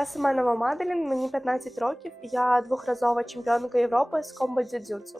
Я Семенова Маделін, мені 15 років, я двохразова чемпіонка Європи з комбо дзюдзюцу.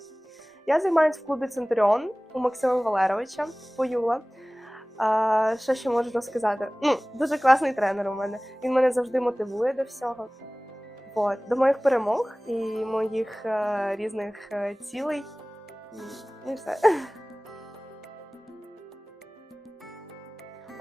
Я займаюся в клубі Центуріон у Максима Валеровича, Поюла. А, що ще можу розказати? Ну, дуже класний тренер у мене. Він мене завжди мотивує до всього. От. До моїх перемог і моїх е, різних е, цілей. І все.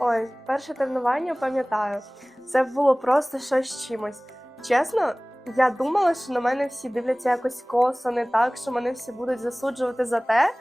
Ой, перше тренування пам'ятаю. Це було просто щось з чимось. Чесно, я думала, що на мене всі дивляться якось косо, не так, що мене всі будуть засуджувати за те,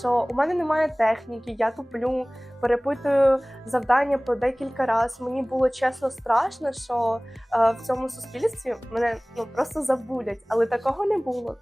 що у мене немає техніки, я туплю, перепитую завдання по декілька разів. Мені було чесно страшно, що е, в цьому суспільстві мене ну просто забудять, але такого не було.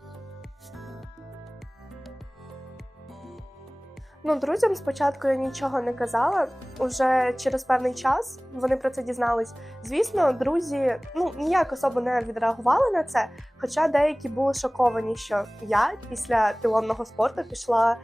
Ну, друзям спочатку я нічого не казала. Уже через певний час вони про це дізнались. Звісно, друзі ну ніяк особо не відреагували на це. Хоча деякі були шоковані, що я після пілонного спорту пішла, е,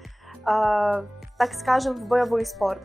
так скажем, в бойовий спорт.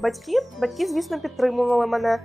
Батьки, батьки, звісно, підтримували мене. Е,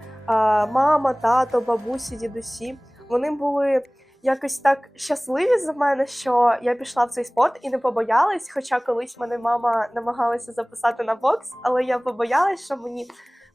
мама, тато, бабусі, дідусі. Вони були якось так щасливі за мене, що я пішла в цей спорт і не побоялась. Хоча колись мене мама намагалася записати на бокс, але я побоялась, що мені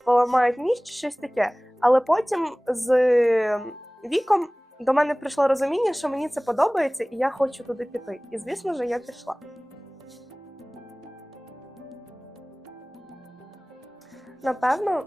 поламають ніж чи щось таке. Але потім з віком до мене прийшло розуміння, що мені це подобається, і я хочу туди піти. І звісно ж, я пішла. Напевно,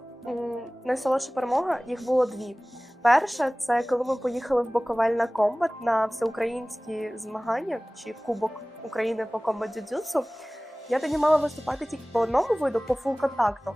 найсолодша перемога їх було дві. Перша це коли ми поїхали в Буковель на комбат на всеукраїнські змагання чи Кубок України по комбат дзюдзюцу. Я тоді мала виступати тільки по одному виду, по фул контакту.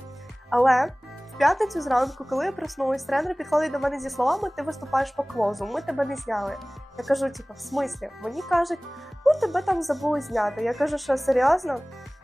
Але в п'ятницю зранку, коли я проснулась, тренер підходить до мене зі словами: ти виступаєш по клозу, ми тебе не зняли. Я кажу, типу, в смислі? Мені кажуть, ну тебе там забули зняти. Я кажу, що серйозно?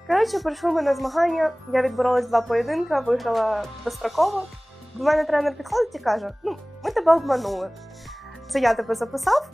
Коротше, прийшли ми на змагання, я відборолась два поєдинка, виграла достроково. До мене тренер підходить і каже: Ну, ми тебе обманули. Це я тебе записав.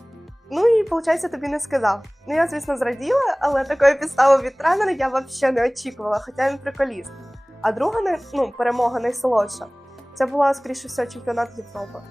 Ну і виходить, тобі не сказав. Ну я, звісно, зраділа, але такої підстави від тренера я взагалі не очікувала, хоча він приколіст. А друга ну, перемога найсолодша. Це була, скоріше всього, чемпіонат Європи.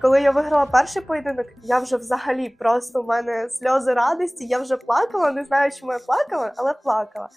Коли я виграла перший поєдинок, я вже взагалі просто в мене сльози радості, я вже плакала, не знаю, чому я плакала, але плакала.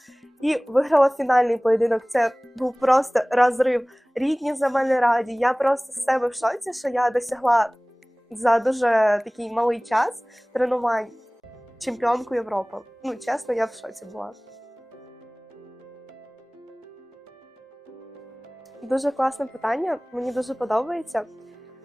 І виграла фінальний поєдинок. Це був просто розрив. Рідні за мене раді. Я просто з себе в шоці, що я досягла за дуже такий малий час тренувань чемпіонку Європи. Ну, чесно, я в шоці була. Дуже класне питання. Мені дуже подобається.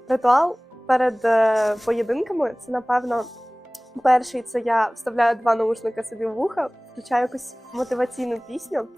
Ритуал перед е, поєдинками це, напевно, перший це я вставляю два наушника собі в вуха, включаю якусь мотиваційну пісню.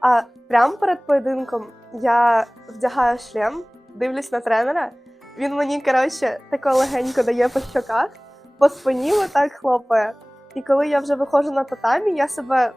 А прямо перед поєдинком я вдягаю шлем, дивлюсь на тренера. Він мені, коротше, тако легенько дає по щоках, по спині отак хлопає. І коли я вже виходжу на татамі, я себе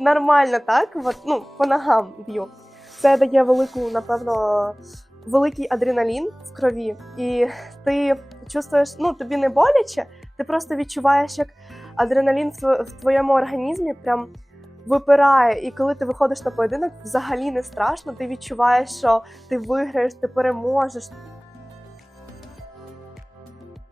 нормально так, от, ну, по ногам б'ю. Це дає велику, напевно, великий адреналін в крові. І ти чувствуєш, ну тобі не боляче, ти просто відчуваєш, як адреналін в твоєму організмі прям випирає. І коли ти виходиш на поєдинок, взагалі не страшно. Ти відчуваєш, що ти виграєш, ти переможеш.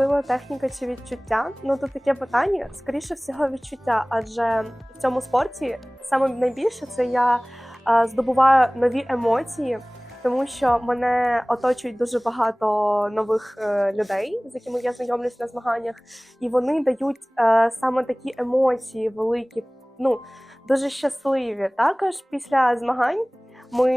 Сила, техніка чи відчуття? Ну тут таке питання. Скоріше всього, відчуття, адже в цьому спорті саме найбільше це я е, здобуваю нові емоції, тому що мене оточують дуже багато нових е, людей, з якими я знайомлюсь на змаганнях, і вони дають е, саме такі емоції великі, ну дуже щасливі. Також після змагань. Ми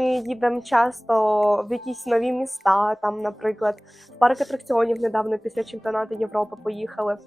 їдемо часто в якісь нові міста, там, наприклад, в парк атракціонів недавно після чемпіонату Європи поїхали.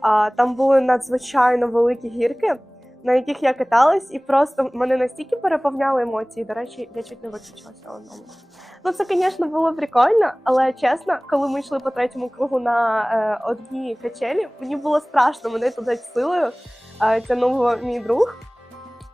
А, там були надзвичайно великі гірки, на яких я каталась, і просто мене настільки переповняли емоції. До речі, я чуть не виключилася одному. Ну це, звісно, було прикольно, але чесно, коли ми йшли по третьому кругу на е, одній качелі, мені було страшно, мене туди силою е, тягнув мій друг.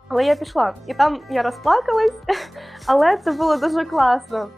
Але я пішла, і там я розплакалась, але це було дуже класно.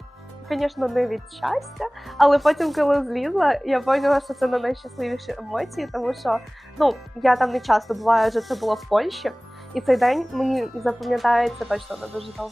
Звісно, не від щастя, але потім, коли злізла, я поняла, що це не найщасливіші емоції, тому що ну я там не часто буваю, адже це було в Польщі. І цей день мені запам'ятається точно на дуже довго.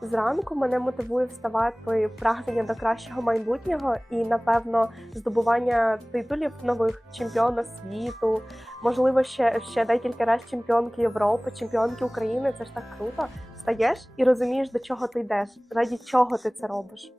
Зранку мене мотивує вставати прагнення до кращого майбутнього і, напевно, здобування титулів нових чемпіона світу, можливо, ще, ще декілька разів чемпіонки Європи, чемпіонки України. Це ж так круто. Стаєш і розумієш, до чого ти йдеш, раді чого ти це робиш.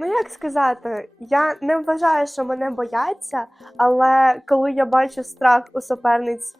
Ну, як сказати, я не вважаю, що мене бояться, але коли я бачу страх у суперниць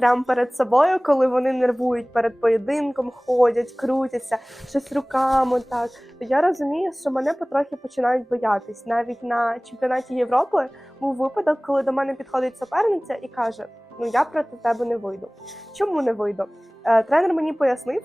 прямо перед собою, коли вони нервують перед поєдинком, ходять, крутяться, щось руками так, то я розумію, що мене потрохи починають боятись. Навіть на чемпіонаті Європи був випадок, коли до мене підходить суперниця і каже: Ну я проти тебе не вийду. Чому не вийду? Е, тренер мені пояснив.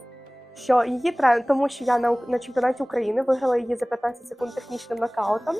Що її тренер, тому що я на, на чемпіонаті України виграла її за 15 секунд технічним нокаутом.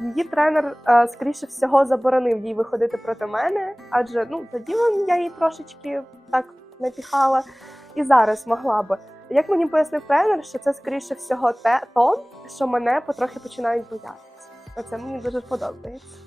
Її тренер, е, скоріше всього, заборонив їй виходити проти мене, адже ну тоді я її трошечки так напіхала, і зараз могла би. Як мені пояснив тренер, що це скоріше всього те то, що мене потрохи починають боятися. Оце мені дуже подобається.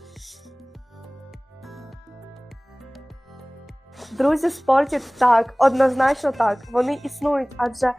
Друзі в спорті так, однозначно так. Вони існують, адже,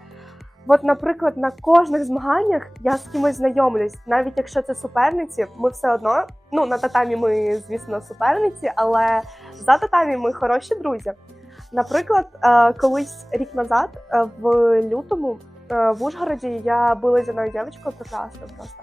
от, наприклад, на кожних змаганнях я з кимось знайомлюсь, навіть якщо це суперниці, ми все одно, ну на татамі ми, звісно, суперниці, але за татамі ми хороші друзі. Наприклад, е, колись рік назад, е, в лютому, е, в Ужгороді я була з одною дівчинкою прекрасно просто.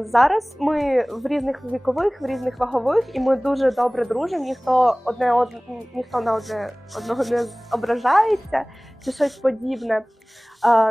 Зараз ми в різних вікових, в різних вагових, і ми дуже добре дружимо. Ніхто одне од... ніхто на одне одного не ображається чи щось подібне.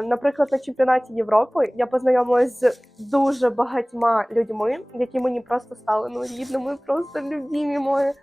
Наприклад, на чемпіонаті Європи я познайомилась з дуже багатьма людьми, які мені просто стали ну рідними, просто любімі мої,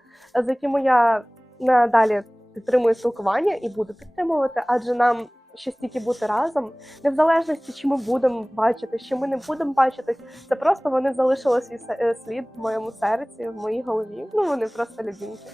з якими я надалі підтримую спілкування і буду підтримувати, адже нам ще стільки бути разом, не в залежності, чи ми будемо бачити, чи ми не будемо бачитись. Це просто вони залишили свій е, слід в моєму серці, в моїй голові. Ну вони просто любімки.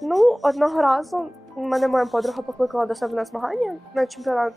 Ну, одного разу мене моя подруга покликала до себе на змагання на чемпіонат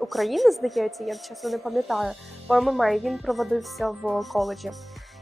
України, здається, я чесно не пам'ятаю. По ММА він проводився в коледжі.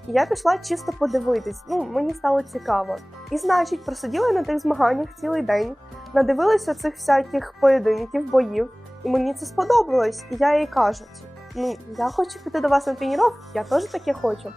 І я пішла чисто подивитись. Ну, мені стало цікаво. І значить, просиділа на тих змаганнях цілий день, надивилася цих всяких поєдинків, боїв, і мені це сподобалось. І я їй кажу: ну, я хочу піти до вас на тренування, я теж таке хочу.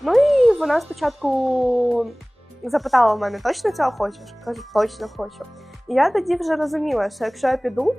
Ну і вона спочатку запитала в мене, точно цього хочеш? Кажу, точно хочу. І я тоді вже розуміла, що якщо я піду,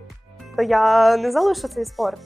то я не залишу цей спорт.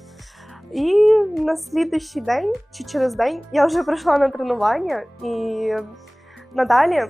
І на слідуючий день чи через день я вже прийшла на тренування і надалі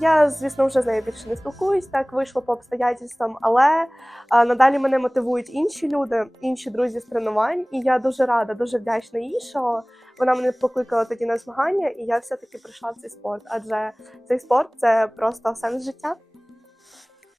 я, звісно, вже з нею більше не спілкуюсь, так вийшло по обстоятельствам, але надалі мене мотивують інші люди, інші друзі з тренувань. І я дуже рада, дуже вдячна їй, що вона мене покликала тоді на змагання, і я все-таки прийшла в цей спорт. Адже цей спорт це просто сенс життя.